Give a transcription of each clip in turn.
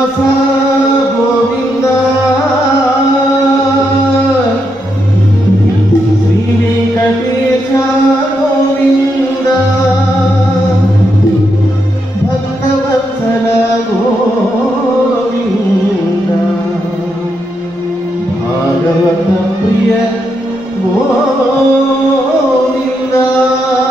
i'm Sasa.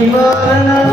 Hari Varna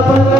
Baba.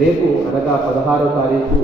రేపు అనగా పదహారో తారీఖు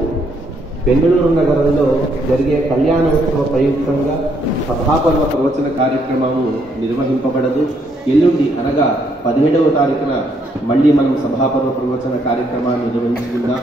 బెంగళూరు నగరంలో జరిగే కళ్యాణోత్సవ ప్రయుక్తంగా సభాపర్వ ప్రవచన కార్యక్రమము నిర్వహింపబడదు. ఎల్లుండి అనగా పదిహేడవ తారీఖున మళ్ళీ మనం సభాపర్వ ప్రవచన కార్యక్రమాన్ని నిర్వహించుకుందాం.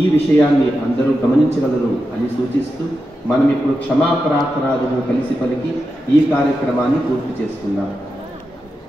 ఈ విషయాన్ని అందరూ గమనించగలరు అని సూచిస్తూ మనం ఇప్పుడు క్షమాప్రార్థనాదులను కలిసి పలికి ఈ కార్యక్రమాన్ని పూర్తి చేసుకుందాం.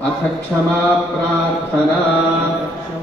अथ क्षमा प्रार्थना।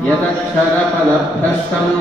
यदक्षरपदभ्रष्टम्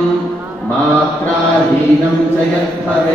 मात्राहीनम् च यत्फत्